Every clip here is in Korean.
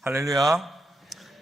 할렐루야.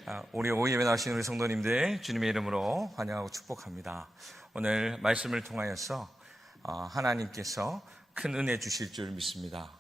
아, 우리 오예배 나오신 우리 성도님들 주님의 이름으로 환영하고 축복합니다. 오늘 말씀을 통하여서 어, 하나님께서 큰 은혜 주실 줄 믿습니다.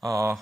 어,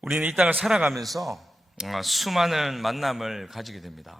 우리는 이 땅을 살아가면서 어, 수많은 만남을 가지게 됩니다.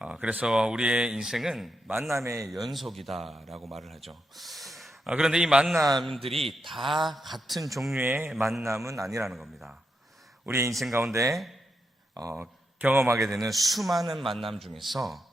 어, 그래서 우리의 인생은 만남의 연속이다라고 말을 하죠. 어, 그런데 이 만남들이 다 같은 종류의 만남은 아니라는 겁니다. 우리의 인생 가운데 어, 경험하게 되는 수많은 만남 중에서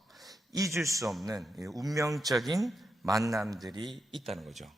잊을 수 없는 운명적인 만남들이 있다는 거죠.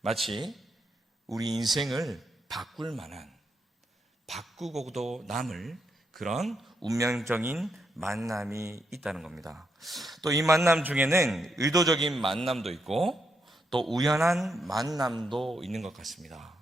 마치 우리 인생을 바꿀 만한 바꾸고도 남을 그런 운명적인 만남이 있다는 겁니다. 또 이 만남 중에는 의도적인 만남도 있고 또 우연한 만남도 있는 것 같습니다.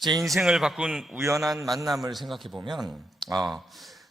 제 인생을 바꾼 우연한 만남을 생각해 보면 어,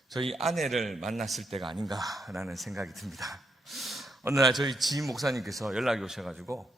저희 아내를 만났을 때가 아닌가라는 생각이 듭니다. 어느 날 저희 지인 목사님께서 연락이 오셔가지고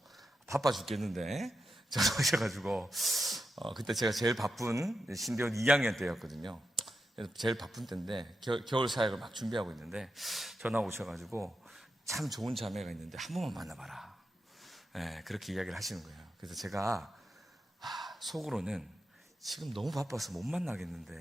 바빠 죽겠는데 전화 오셔가지고 어, 그때 제가 제일 바쁜 신대원 2학년 때였거든요. 제일 바쁜 때인데 겨, 겨울 사역을 막 준비하고 있는데 전화 오셔가지고 참 좋은 자매가 있는데 한 번만 만나봐라. 예, 그렇게 이야기를 하시는 거예요. 그래서 제가 아, 속으로는 지금 너무 바빠서 못 만나겠는데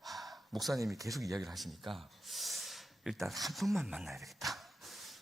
하, 목사님이 계속 이야기를 하시니까 일단 한 번만 만나야 되겠다.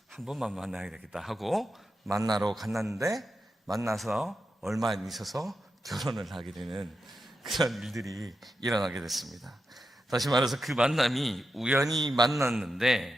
한 번만 만나야 되겠다 하고 만나러 갔는데 만나서 얼마 안 있어서 결혼을 하게 되는 그런 일들이 일어나게 됐습니다. 다시 말해서 그 만남이 우연히 만났는데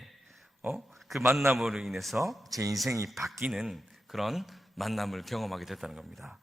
어? 그 만남으로 인해서 제 인생이 바뀌는 그런 만남을 경험하게 됐다는 겁니다.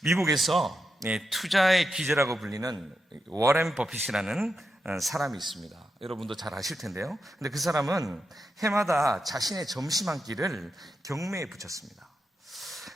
미국에서 예, 투자의 기재라고 불리는 워렌 버핏이라는 어, 사람이 있습니다. 여러분도 잘 아실 텐데요. 근데 그 사람은 해마다 자신의 점심 한 끼를 경매에 붙였습니다.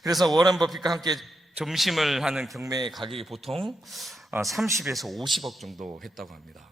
그래서 워렌 버핏과 함께 점심을 하는 경매의 가격이 보통 30에서 어, 50억 정도 했다고 합니다.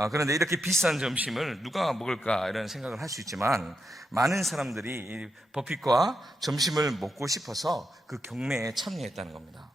아, 그런데 이렇게 비싼 점심을 누가 먹을까 이런 생각을 할 수 있지만 많은 사람들이 버핏과 점심을 먹고 싶어서 그 경매에 참여했다는 겁니다.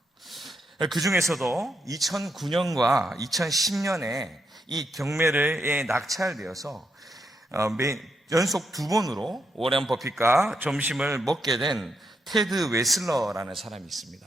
그 중에서도 2009년과 2010년에 이 경매에 낙찰되어서 어, 연속 두 번으로 워렌 버핏과 점심을 먹게 된 테드 웨슬러라는 사람이 있습니다.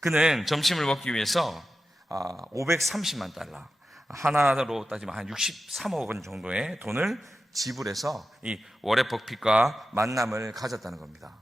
그는 점심을 먹기 위해서 530만 아, 달러, 하나로 따지면 한 63억 원 정도의 돈을 지불해서 이 워렌 버핏과 만남을 가졌다는 겁니다.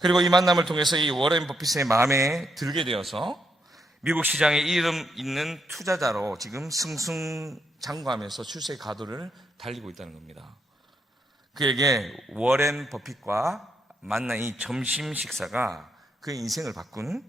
그리고 이 만남을 통해서 이 워렌 버핏의 마음에 들게 되어서 미국 시장에 이름 있는 투자자로 지금 승승장구하면서 출세 가도를 달리고 있다는 겁니다. 그에게 워렌 버핏과 만난 이 점심 식사가 그의 인생을 바꾼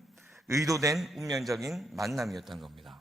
의도된 운명적인 만남이었던 겁니다.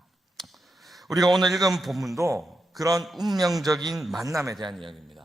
우리가 오늘 읽은 본문도 그런 운명적인 만남에 대한 이야기입니다.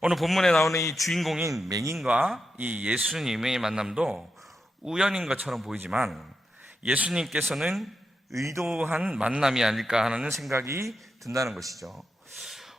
오늘 본문에 나오는 이 주인공인 맹인과 이 예수님의 만남도 우연인 것처럼 보이지만 예수님께서는 의도한 만남이 아닐까 하는 생각이 든다는 것이죠.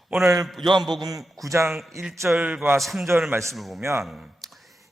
오늘 요한복음 9장 1절과 3절 말씀을 보면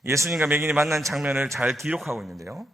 예수님과 맹인이 만난 장면을 잘 기록하고 있는데요.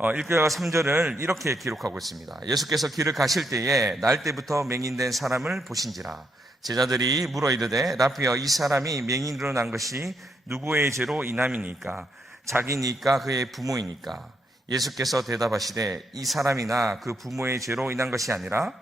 1절과 어, 3절을 이렇게 기록하고 있습니다. 예수께서 길을 가실 때에 날 때부터 맹인된 사람을 보신지라 제자들이 물어 이르되 라피어 이 사람이 맹인으로 난 것이 누구의 죄로 인함이니까 자기니까 그의 부모이니까 예수께서 대답하시되 이 사람이나 그 부모의 죄로 인한 것이 아니라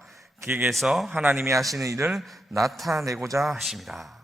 그에게서 하나님이 하시는 일을 나타내고자 하십니다.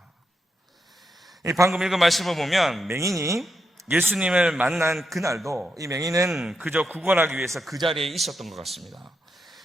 방금 읽은 말씀을 보면 맹인이 예수님을 만난 그날도 이 맹인은 그저 구걸하기 위해서 그 자리에 있었던 것 같습니다.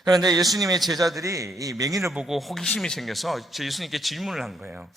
그런데 예수님의 제자들이 이 맹인을 보고 호기심이 생겨서 예수님께 질문을 한 거예요.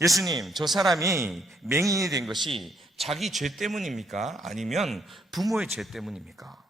예수님, 저 사람이 맹인이 된 것이 자기 죄 때문입니까? 아니면 부모의 죄 때문입니까?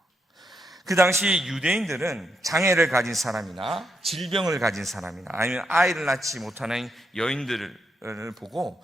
그 당시 유대인들은 장애를 가진 사람이나 질병을 가진 사람이나 아니면 아이를 낳지 못하는 여인들을 보고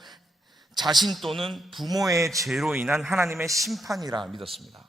자신 또는 부모의 죄로 인한 하나님의 심판이라 믿었습니다.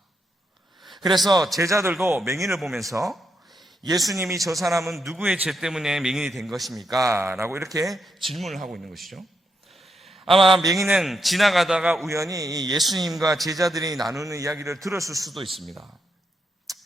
그래서 제자들도 맹인을 보면서 예수님이 저 사람은 누구의 죄 때문에 맹인이 된 것입니까? 라고 이렇게 질문을 하고 있는 것이죠. 아마 맹인은 지나가다가 우연히 예수님과 제자들이 나누는 이야기를 들었을 수도 있습니다.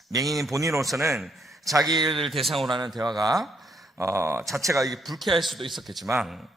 맹인인 본인으로서는 자기를 대상으로 하는 대화가 어, 자체가 이게 불쾌할 수도 있었겠지만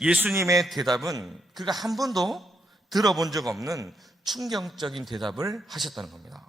예수님의 대답은 그가 한 번도 들어본 적 없는 충격적인 대답을 하셨다는 겁니다.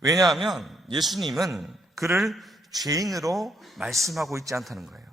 왜냐하면 예수님은 그를 죄인으로 말씀하고 있지 않다는 거예요.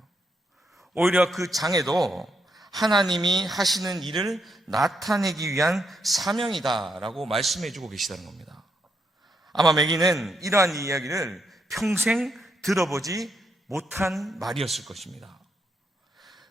오히려 그 장애도 하나님이 하시는 일을 나타내기 위한 사명이다라고 말씀해 주고 계시다는 겁니다. 아마 매기는 이러한 이야기를 평생 들어보지 못한 말이었을 것입니다.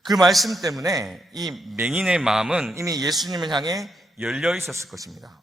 그 말씀 때문에 이 맹인의 마음은 이미 예수님을 향해 열려 있었을 것입니다.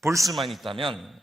볼 수만 있다면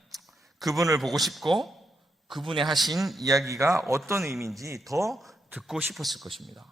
그분을 보고 싶고 그분의 하신 이야기가 어떤 의미인지 더 듣고 싶었을 것입니다.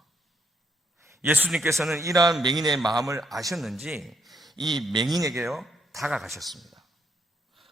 예수님께서는 이러한 맹인의 마음을 아셨는지 이 맹인에게요 다가가셨습니다.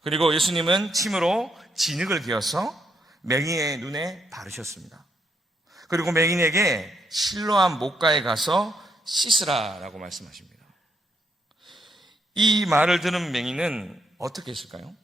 그리고 예수님은 침으로 진흙을 기어서 맹인의 눈에 바르셨습니다. 그리고 맹인에게 실로암 목가에 가서 씻으라라고 말씀하십니다. 이 말을 들은 맹인은 어떻게 했을까요?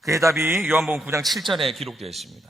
그의 답이 요한복음 9장 7절에 기록되어 있습니다.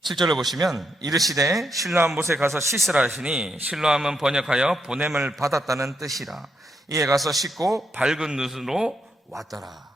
7절을 보시면 이르시되 실로암 못에 가서 씻으라 하시니 실로암은 번역하여 보냄을 받았다는 뜻이라 이에 가서 씻고 밝은 눈으로 왔더라.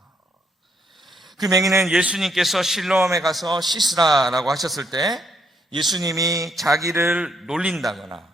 그 맹인은 예수님께서 실로암에 가서 씻으라라고 하셨을 때 예수님이 자기를 놀린다거나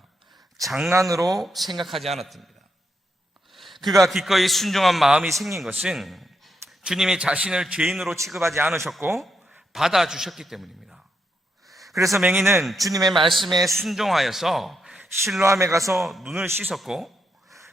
장난으로 생각하지 않았답니다. 그가 기꺼이 순종한 마음이 생긴 것은 주님이 자신을 죄인으로 취급하지 않으셨고 받아주셨기 때문입니다. 그래서 맹인은 주님의 말씀에 순종하여서 실로함에 가서 눈을 씻었고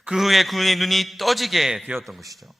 그 후에 그의 눈이 떠지게 되었던 것이죠.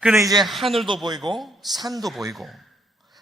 그는 이제 하늘도 보이고 산도 보이고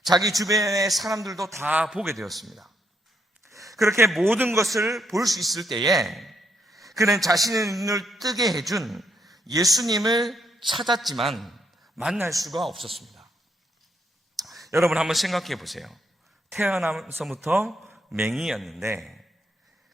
자기 주변의 사람들도 다 보게 되었습니다. 그렇게 모든 것을 볼 수 있을 때에 그는 자신의 눈을 뜨게 해준 예수님을 찾았지만 만날 수가 없었습니다. 여러분 한번 생각해 보세요. 태어나서부터 맹이였는데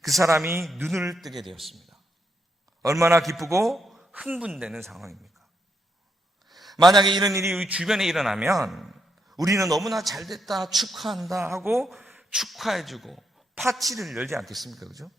그 사람이 눈을 뜨게 되었습니다. 얼마나 기쁘고 흥분되는 상황입니까? 만약에 이런 일이 우리 주변에 일어나면 우리는 너무나 잘 됐다, 축하한다 하고 축하해주고 파티를 열지 않겠습니까? 그죠?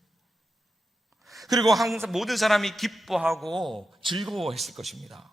그리고 항상 모든 사람이 기뻐하고 즐거워했을 것입니다.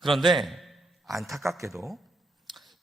그런데 안타깝게도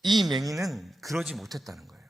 이 맹인은 그러지 못했다는 거예요.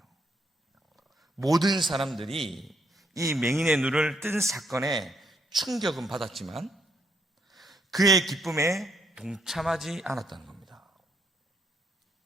모든 사람들이 이 맹인의 눈을 뜬 사건에 충격은 받았지만 그의 기쁨에 동참하지 않았다는 겁니다.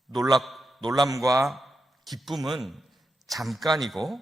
놀랍, 놀람과 기쁨은 잠깐이고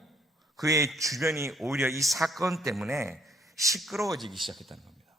그의 주변이 오히려 이 사건 때문에 시끄러워지기 시작했다는 겁니다.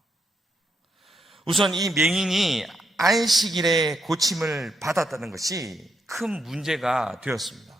우선 이 맹인이 안식일에 고침을 받았다는 것이 큰 문제가 되었습니다.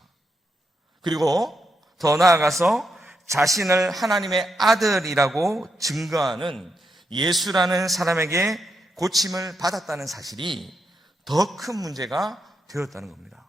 그리고 더 나아가서 자신을 하나님의 아들이라고 증거하는 예수라는 사람에게 고침을 받았다는 사실이 더 큰 문제가 되었다는 겁니다.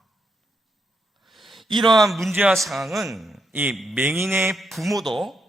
이러한 문제와 상황은 이 맹인의 부모도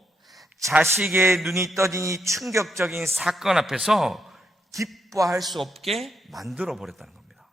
자식의 눈이 이 충격적인 사건 앞에서 기뻐할 수 없게 만들어 버렸다는 겁니다.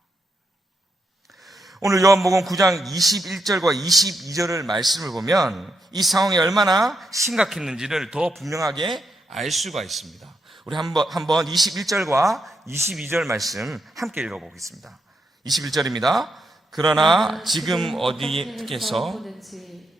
오늘 요한복음 9장 21절과 22절을 말씀을 보면 이 상황이 얼마나 심각했는지를 더 분명하게 알 수가 있습니다. 우리 한번 한번 21절과 22절 말씀 함께 읽어 보겠습니다. 21절입니다. 그러나 지금 어디에서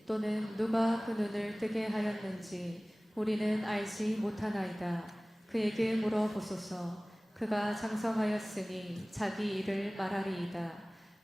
또는 누가 그 눈을 뜨게 하였는지 우리는 알지 못하나이다. 그에게 물어보소서. 그가 장성하였으니 자기 일을 말하리이다.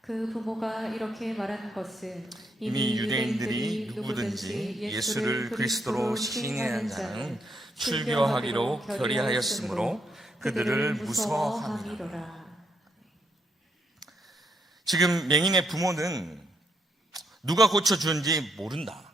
그 부모가 이렇게 말하는 것은 이미 유대인들이 누구든지 예수를 그리스도로 시인하는 자는 출교하기로 결의하였으므로 그들을 무서워함이라. 지금 맹인의 부모는 누가 고쳐주는지 모른다.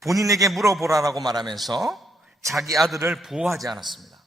본인에게 물어보라라고 말하면서 자기 아들을 보호하지 않았습니다.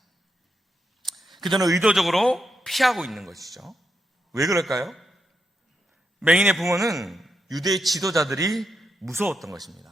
그들은 의도적으로 피하고 있는 것이죠. 왜 그럴까요? 맹인의 부모는 유대 지도자들이 무서웠던 것입니다.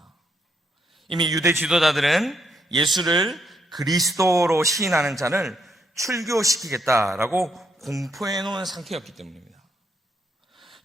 이미 유대 지도자들은 예수를 그리스도로 시인하는 자를 출교시키겠다라고 공포해 놓은 상태였기 때문입니다.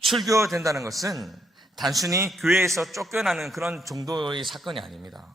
출교된다는 것은 단순히 교회에서 쫓겨나는 그런 정도의 사건이 아닙니다.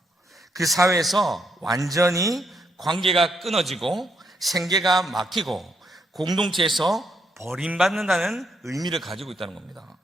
그 사회에서 완전히 관계가 끊어지고 생계가 막히고 공동체에서 버림받는다는 의미를 가지고 있다는 겁니다.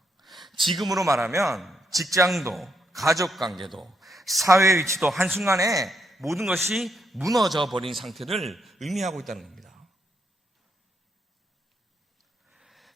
지금으로 말하면 직장도 가족 관계도 사회 위치도 한순간에 모든 것이 무너져 버린 상태를 의미하고 있다는 겁니다.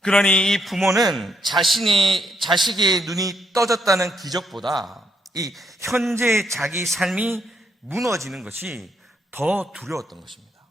그러니 이 부모는 자신이 자식의 눈이 떠졌다는 기적보다 이 현재의 자기 삶이 무너지는 것이 더 두려웠던 것입니다.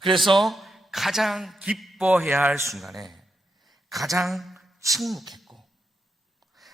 그래서 가장 기뻐해야 할 순간에 가장 침묵했고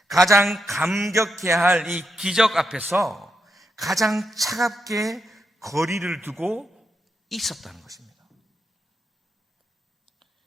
가장 감격해야 할 이 기적 앞에서 가장 차갑게 거리를 두고 있었다는 것입니다.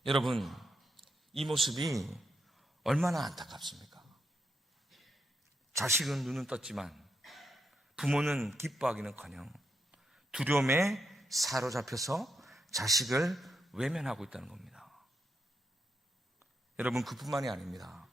여러분, 이 모습이 얼마나 안타깝습니까? 자식은 눈은 떴지만 부모는 기뻐하기는 커녕 두려움에 사로잡혀서 자식을 외면하고 있다는 겁니다. 여러분, 그뿐만이 아닙니다.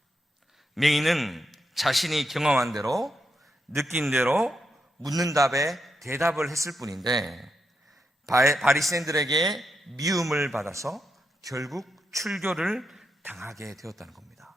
맹인은 자신이 경험한 대로, 느낀 대로 묻는 답에 대답을 했을 뿐인데, 바리새인들에게 미움을 받아서 결국 출교를 당하게 되었다는 겁니다.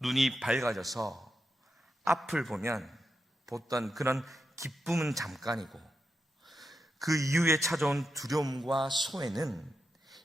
눈이 밝아져서 앞을 보면 보던 그런 기쁨은 잠깐이고 그 이후에 찾아온 두려움과 소외는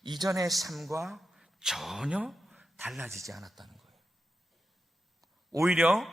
이전의 삶과 전혀 달라지지 않았다는 거예요. 오히려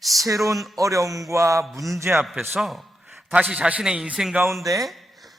새로운 어려움과 문제 앞에서 다시 자신의 인생 가운데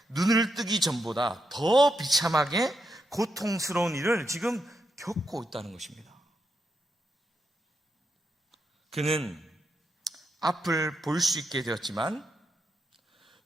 눈을 뜨기 전보다 더 비참하게 고통스러운 일을 지금 겪고 있다는 것입니다. 그는 앞을 볼 수 있게 되었지만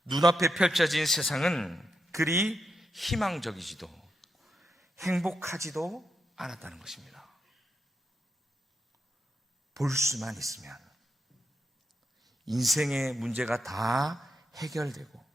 눈앞에 펼쳐진 세상은 그리 희망적이지도 행복하지도 않았다는 것입니다. 볼 수만 있으면 인생의 문제가 다 해결되고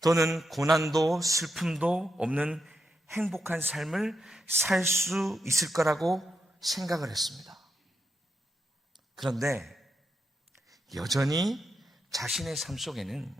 또는 고난도 슬픔도 없는 행복한 삶을 살 수 있을 거라고 생각을 했습니다. 그런데 여전히 자신의 삶 속에는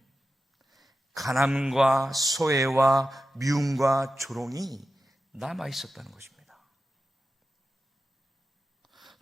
가남과 소외와 미움과 조롱이 남아 있었다는 것입니다.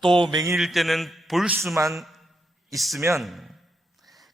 또 맹인일 때는 볼 수만 있으면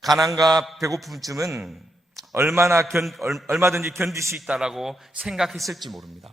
가난과 배고픔쯤은 얼마나 견, 얼마든지 견딜 수 있다라고 생각했을지 모릅니다.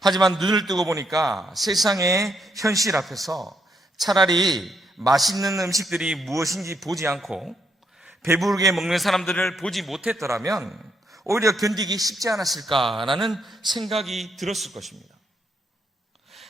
하지만 눈을 뜨고 보니까 세상의 현실 앞에서 차라리 맛있는 음식들이 무엇인지 보지 않고 배부르게 먹는 사람들을 보지 못했더라면 오히려 견디기 쉽지 않았을까라는 생각이 들었을 것입니다.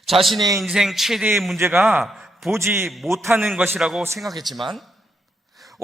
자신의 인생 최대의 문제가 보지 못하는 것이라고 생각했지만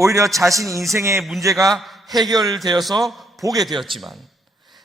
오히려 자신 인생의 문제가 해결되어서 보게 되었지만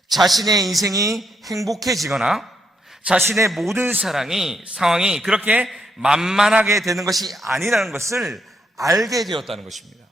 자신의 인생이 행복해지거나 자신의 모든 사랑이 상황이 그렇게 만만하게 되는 것이 아니라는 것을 알게 되었다는 것입니다.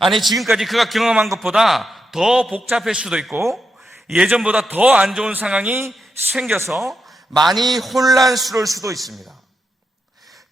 아니 지금까지 그가 경험한 것보다 더 복잡할 수도 있고 예전보다 더 안 좋은 상황이 생겨서 많이 혼란스러울 수도 있습니다.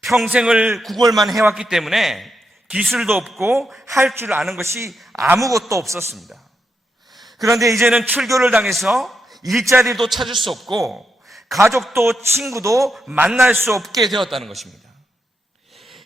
평생을 구걸만 해왔기 때문에 기술도 없고 할 줄 아는 것이 아무것도 없었습니다. 그런데 이제는 출교를 당해서 일자리도 찾을 수 없고 가족도 친구도 만날 수 없게 되었다는 것입니다.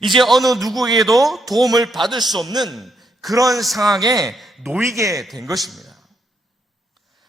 이제 어느 누구에게도 도움을 받을 수 없는 그런 상황에 놓이게 된 것입니다.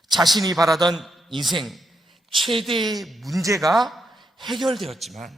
자신이 바라던 인생 최대의 문제가 해결되었지만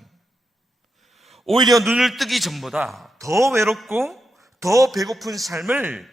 오히려 눈을 뜨기 전보다 더 외롭고 더 배고픈 삶을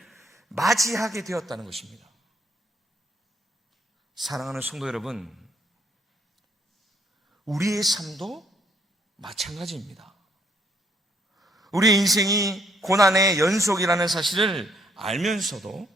맞이하게 되었다는 것입니다. 사랑하는 성도 여러분, 우리의 삶도 마찬가지입니다. 우리의 인생이 고난의 연속이라는 사실을 알면서도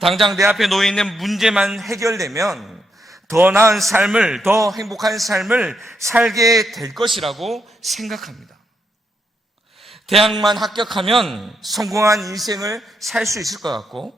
당장 내 앞에 놓여 있는 문제만 해결되면 더 나은 삶을, 더 행복한 삶을 살게 될 것이라고 생각합니다. 대학만 합격하면 성공한 인생을 살 수 있을 것 같고,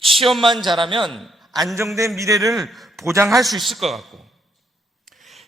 취업만 잘하면 안정된 미래를 보장할 수 있을 것 같고,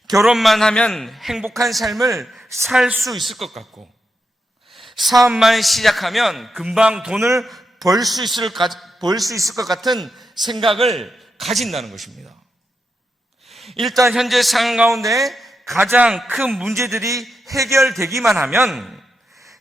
결혼만 하면 행복한 삶을 살 수 있을 것 같고, 사업만 시작하면 금방 돈을 벌 수 있을, 벌 수 있을 것 같은 생각을 가진다는 것입니다. 일단 현재 상황 가운데 가장 큰 문제들이 해결되기만 하면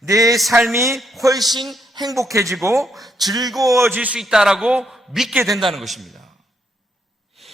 내 삶이 훨씬 행복해지고 즐거워질 수 있다라고 믿게 된다는 것입니다.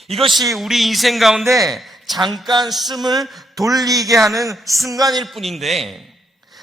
이것이 우리 인생 가운데 잠깐 숨을 돌리게 하는 순간일 뿐인데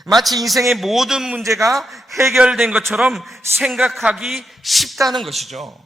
마치 인생의 모든 문제가 해결된 것처럼 생각하기 쉽다는 것이죠.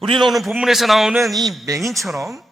우리는 오늘 본문에서 나오는 이 맹인처럼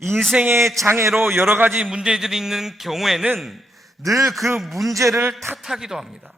인생의 장애로 여러 가지 문제들이 있는 경우에는 늘 그 문제를 탓하기도 합니다.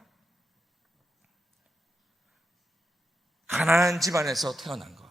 가난한 집안에서 태어난 것,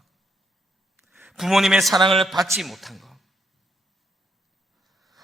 부모님의 사랑을 받지 못한 것,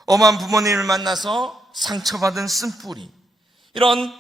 엄한 부모님을 만나서 상처받은 쓴뿌리, 이런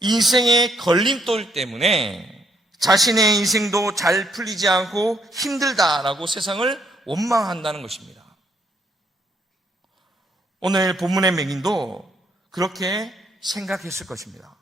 인생의 걸림돌 때문에 자신의 인생도 잘 풀리지 않고 힘들다라고 세상을 원망한다는 것입니다. 오늘 본문의 맹인도 그렇게 생각했을 것입니다.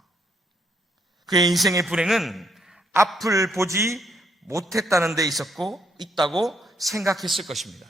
그의 인생의 불행은 앞을 보지 못했다는 데 있었고 있다고 생각했을 것입니다.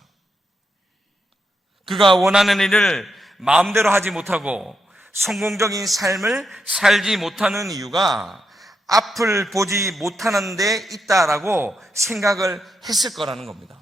그가 원하는 일을 마음대로 하지 못하고 성공적인 삶을 살지 못하는 이유가 앞을 보지 못하는 데 있다라고 생각을 했을 거라는 겁니다.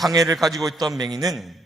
장애를 가지고 있던 맹인은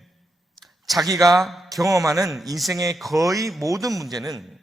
자기가 경험하는 인생의 거의 모든 문제는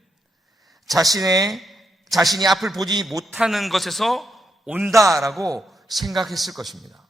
자신의 자신이 앞을 보지 못하는 것에서 온다라고 생각했을 것입니다.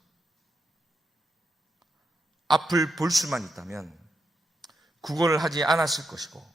앞을 볼 수만 있다면 구걸을 하지 않았을 것이고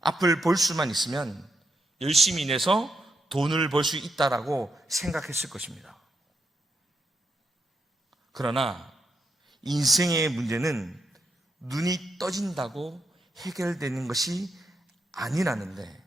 앞을 볼 수만 있으면 열심히 내서 돈을 벌 수 있다라고 생각했을 것입니다. 그러나 인생의 문제는 눈이 떠진다고 해결되는 것이 아니라는데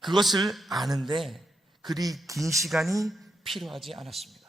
그것을 아는데 그리 긴 시간이 필요하지 않았습니다.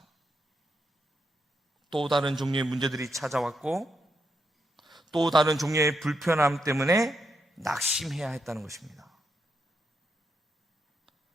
또 다른 종류의 문제들이 찾아왔고 또 다른 종류의 불편함 때문에 낙심해야 했다는 것입니다.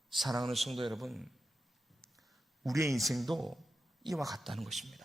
사랑하는 성도 여러분, 우리의 인생도 이와 같다는 것입니다.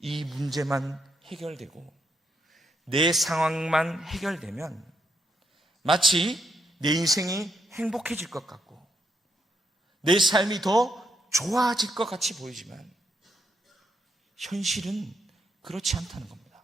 이 문제만 해결되고 내 상황만 해결되면 마치 내 인생이 행복해질 것 같고 내 삶이 더 좋아질 것 같이 보이지만 현실은 그렇지 않다는 겁니다.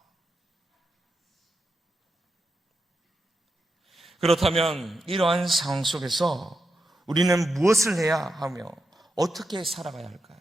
그렇다면 이러한 상황 속에서 우리는 무엇을 해야 하며 어떻게 살아가야 할까요?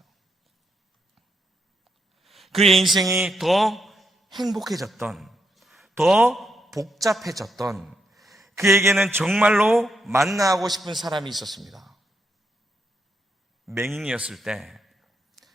그의 인생이 더 행복해졌던, 더 복잡해졌던, 그에게는 정말로 만나고 싶은 사람이 있었습니다. 맹인이었을 때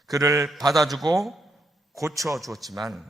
그를 받아주고 고쳐 주었지만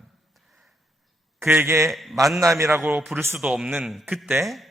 그에게 만남이라고 부를 수도 없는 그때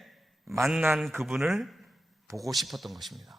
만난 그분을 보고 싶었던 것입니다.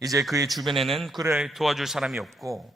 이제 그의 주변에는 그를 도와줄 사람이 없고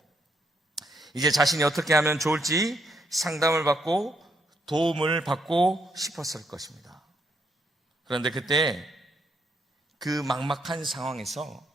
이제 자신이 어떻게 하면 좋을지 상담을 받고 도움을 받고 싶었을 것입니다. 그런데 그때 그 막막한 상황에서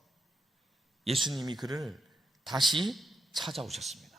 예수님이 그를 다시 찾아오셨습니다.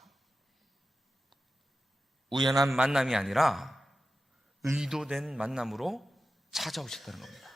우연한 만남이 아니라 의도된 만남으로 찾아오셨다는 겁니다.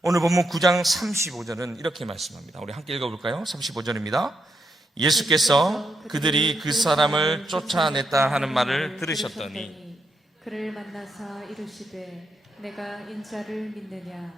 오늘 본문 9장 35절은 이렇게 말씀합니다. 우리 함께 읽어볼까요? 35절입니다. 예수께서 그들이 그 사람을 쫓아냈다 하는 말을 들으셨더니 그를 만나사 이르시되 내가 인자를 믿느냐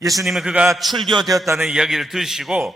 예수님은 그가 출교되었다는 이야기를 들으시고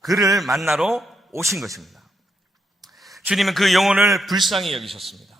그를 만나러 오신 것입니다. 주님은 그 영혼을 불쌍히 여기셨습니다.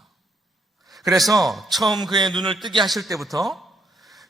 그래서 처음 그의 눈을 뜨게 하실 때부터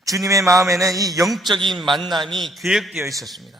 주님의 마음에는 이 영적인 만남이 계획되어 있었습니다.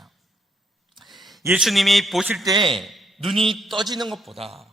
예수님이 보실 때 눈이 떠지는 것보다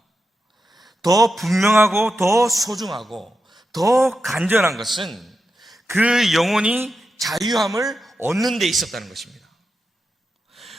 더 분명하고 더 소중하고 더 간절한 것은 그 영혼이 자유함을 얻는 데 있었다는 것입니다.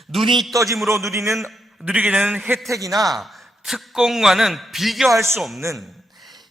눈이 떠짐으로 누리는 누리게 되는 혜택이나 특권과는 비교할 수 없는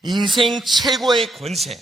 인생 최고의 권세,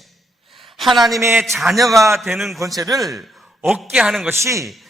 하나님의 자녀가 되는 권세를 얻게 하는 것이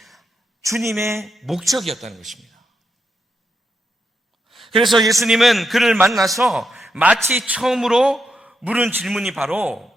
주님의 목적이었다는 것입니다. 그래서 예수님은 그를 만나서 마치 처음으로 물은 질문이 바로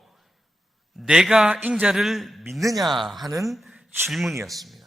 내가 인자를 믿느냐 하는 질문이었습니다.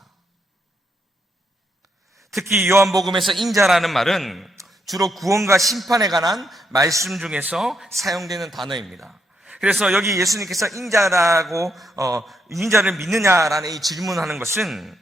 특히 요한복음에서 인자라는 말은 주로 구원과 심판에 관한 말씀 중에서 사용되는 단어입니다. 그래서 여기 예수님께서 인자라고 어, 인자를 믿느냐라는 이 질문하는 것은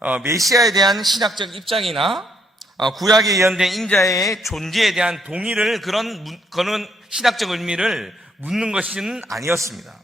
어, 메시아에 대한 신학적 입장이나 어, 구약에 예언된 인자의 존재에 대한 동의를 그런 문- 그런 신학적 의미를 묻는 것은 아니었습니다.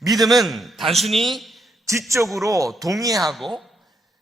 믿음은 단순히 지적으로 동의하고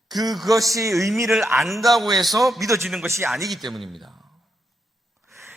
그것이 의미를 안다고 해서 믿어지는 것이 아니기 때문입니다.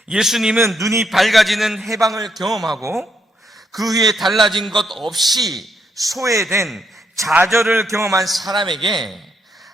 예수님은 눈이 밝아지는 해방을 경험하고 그 후에 달라진 것 없이 소외된 좌절을 경험한 사람에게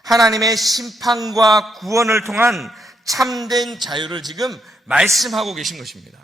하나님의 심판과 구원을 통한 참된 자유를 지금 말씀하고 계신 것입니다.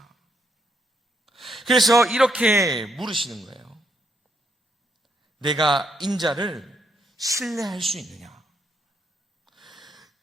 그래서 이렇게 물으시는 거예요. 내가 인자를 신뢰할 수 있느냐?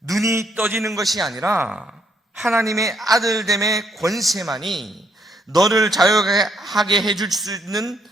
눈이 떠지는 것이 아니라 하나님의 아들됨의 권세만이 너를 자유하게 해줄 수 있는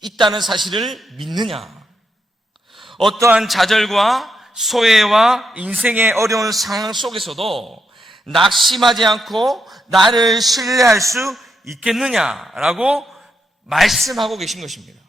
있다는 사실을 믿느냐? 어떠한 좌절과 소외와 인생의 어려운 상황 속에서도 낙심하지 않고 나를 신뢰할 수 있겠느냐라고 말씀하고 계신 것입니다.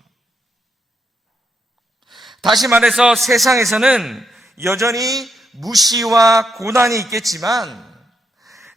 다시 말해서 세상에서는 여전히 무시와 고난이 있겠지만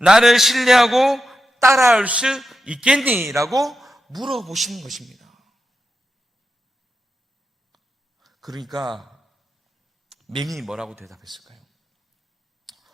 나를 신뢰하고 따라올 수 있겠니? 라고 물어보시는 것입니다. 그러니까 맹인이 뭐라고 대답했을까요?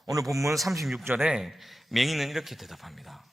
오늘 본문 36절에 맹인은 이렇게 대답합니다.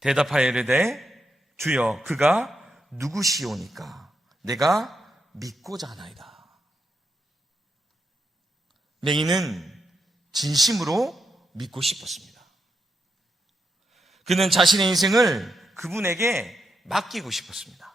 대답하여 이르되 주여 그가 누구시오니까 내가 믿고자 하나이다. 맹인은 진심으로 믿고 싶었습니다. 그는 자신의 인생을 그분에게 맡기고 싶었습니다.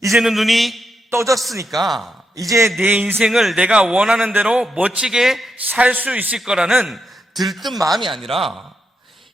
이제는 눈이 떠졌으니까 이제 내 인생을 내가 원하는 대로 멋지게 살 수 있을 거라는 들뜬 마음이 아니라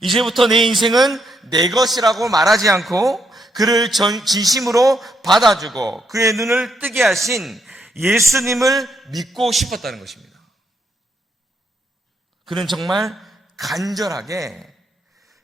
이제부터 내 인생은 내 것이라고 말하지 않고 그를 전- 진심으로 받아주고 그의 눈을 뜨게 하신 예수님을 믿고 싶었다는 것입니다. 그는 정말 간절하게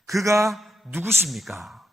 그가 누구십니까?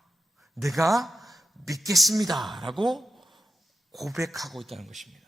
내가 믿겠습니다. 라고 고백하고 있다는 것입니다.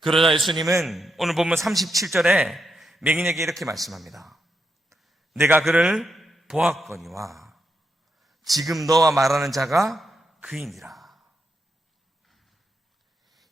그러자 예수님은 오늘 본문 37절에 맹인에게 이렇게 말씀합니다. 내가 그를 보았거니와 지금 너와 말하는 자가 그이니라.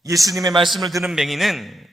예수님의 말씀을 들은 맹인은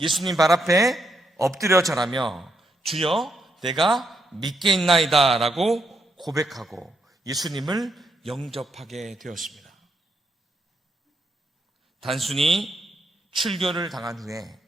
예수님 발 앞에 엎드려 절하며 주여 내가 믿게 있나이다 라고 고백하고 예수님을 영접하게 되었습니다. 단순히 출교를 당한 후에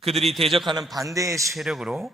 그들이 대적하는 반대의 세력으로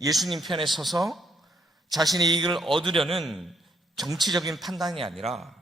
예수님 편에 서서 자신의 이익을 얻으려는 정치적인 판단이 아니라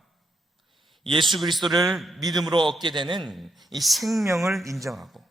예수 그리스도를 믿음으로 얻게 되는 이 생명을 인정하고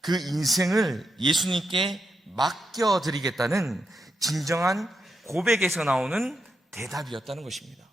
그 인생을 예수님께 맡겨드리겠다는 진정한 고백에서 나오는 대답이었다는 것입니다.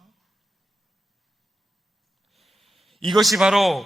이것이 바로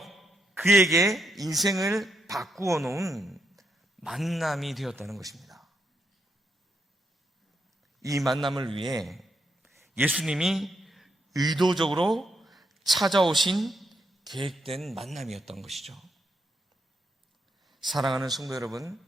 그에게 인생을 바꾸어 놓은 만남이 되었다는 것입니다. 이 만남을 위해 예수님이 의도적으로 찾아오신 계획된 만남이었던 것이죠. 사랑하는 성도 여러분,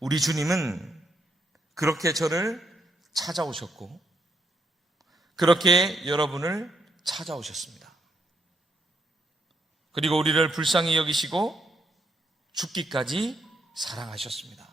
우리 주님은 그렇게 저를 찾아오셨고, 그렇게 여러분을 찾아오셨습니다. 그리고 우리를 불쌍히 여기시고 죽기까지 사랑하셨습니다.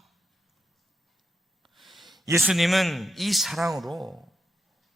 예수님은 이 사랑으로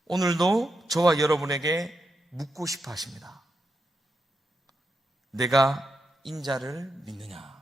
오늘도 저와 여러분에게 묻고 싶어 하십니다. 내가 인자를 믿느냐?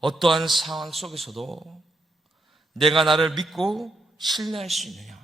어떠한 상황 속에서도 내가 나를 믿고 신뢰할 수 있느냐?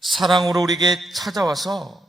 사랑으로 우리에게 찾아와서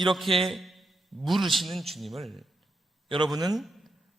이렇게 물으시는 주님을 여러분은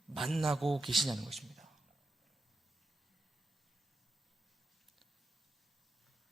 만나고 계시냐는 것입니다.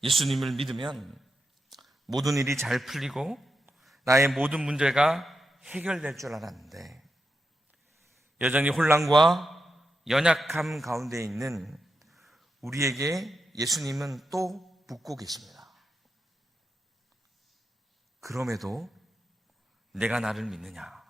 예수님을 믿으면 모든 일이 잘 풀리고 나의 모든 문제가 해결될 줄 알았는데 여전히 혼란과 연약함 가운데 있는 우리에게 예수님은 또 묻고 계십니다. 그럼에도 내가 나를 믿느냐?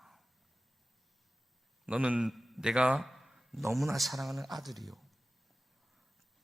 너는 내가 너무나 사랑하는 아들이요.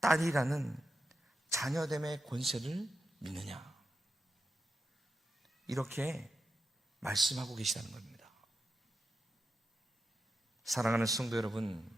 딸이라는 자녀됨의 권세를 믿느냐? 이렇게 말씀하고 계시다는 겁니다. 사랑하는 성도 여러분,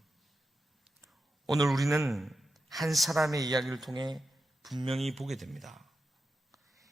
오늘 우리는 한 사람의 이야기를 통해 분명히 보게 됩니다.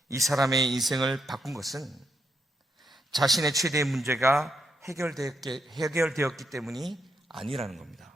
이 사람의 인생을 바꾼 것은 자신의 최대의 문제가 해결되었기, 해결되었기 때문이 아니라는 겁니다.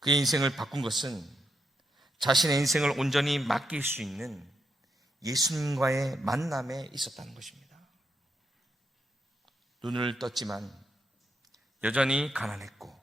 그의 인생을 바꾼 것은 자신의 인생을 온전히 맡길 수 있는 예수님과의 만남에 있었다는 것입니다. 눈을 떴지만 여전히 가난했고,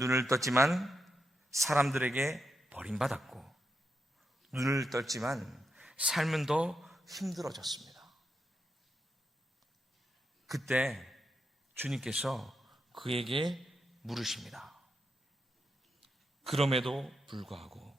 눈을 떴지만 사람들에게 버림받았고, 눈을 떴지만 삶은 더 힘들어졌습니다. 그때 주님께서 그에게 물으십니다. 그럼에도 불구하고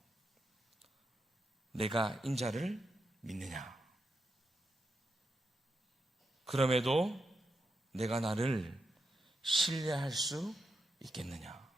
내가 인자를 믿느냐? 그럼에도 내가 나를 신뢰할 수 있겠느냐?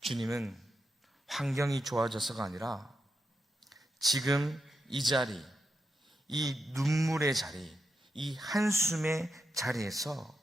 주님은 환경이 좋아져서가 아니라 지금 이 자리, 이 눈물의 자리, 이 한숨의 자리에서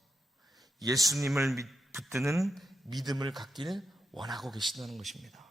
예수님을 믿- 붙드는 믿음을 갖길 원하고 계신다는 것입니다.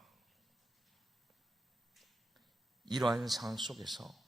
이러한 상황 속에서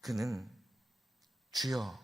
그는 주여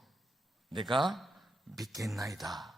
내가 믿겠나이다.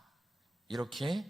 이렇게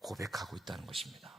고백하고 있다는 것입니다.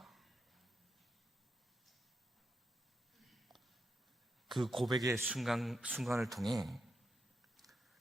그 고백의 순간, 순간을 통해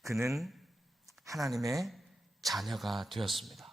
그는 하나님의 자녀가 되었습니다.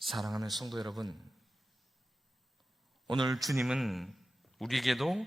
사랑하는 성도 여러분, 오늘 주님은 우리에게도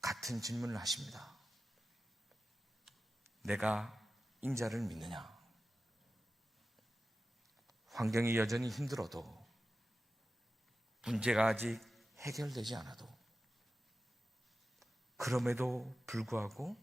같은 질문을 하십니다. 내가 인자를 믿느냐? 환경이 여전히 힘들어도 문제가 아직 해결되지 않아도 그럼에도 불구하고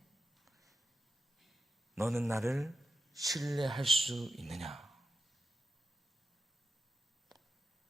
너는 나를 신뢰할 수 있느냐?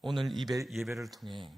오늘 예배, 예배 를 통해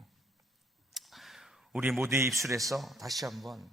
우리 모두의 입술에서 다시 한번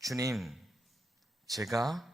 주님, 제가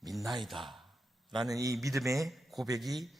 믿나이다. 라는 이 믿음의 고백이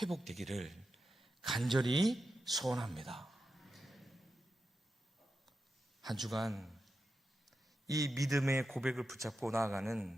회복되기를 간절히 소원합니다. 한 주간 이 믿음의 고백을 붙잡고 나아가는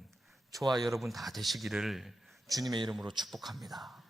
저와 여러분 다 되시기를 주님의 이름으로 축복합니다.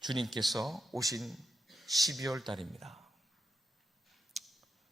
주님께서 오신 12월 달입니다.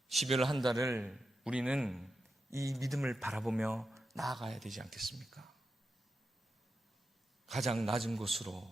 12월 한 달을 우리는 이 믿음을 바라보며 나아가야 되지 않겠습니까? 가장 낮은 곳으로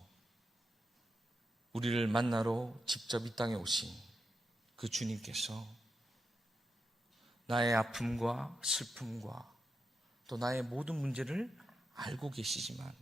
우리를 만나러 직접 이 땅에 오신 그 주님께서 나의 아픔과 슬픔과 또 나의 모든 문제를 알고 계시지만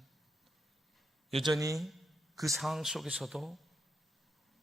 여전히 그 상황 속에서도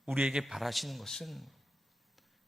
우리에게 바라시는 것은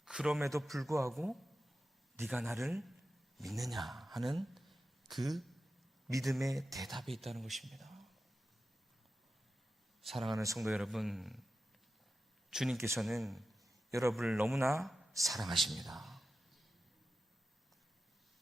그럼에도 불구하고 네가 나를 믿느냐 하는 그 믿음의 대답에 있다는 것입니다. 사랑하는 성도 여러분, 주님께서는 여러분을 너무나 사랑하십니다.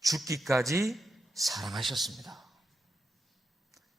죽기까지 사랑하셨습니다.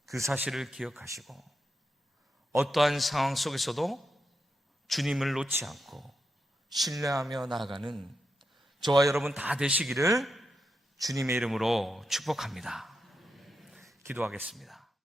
그 사실을 기억하시고 어떠한 상황 속에서도 주님을 놓지 않고 신뢰하며 나아가는 저와 여러분 다 되시기를 주님의 이름으로 축복합니다. 기도하겠습니다.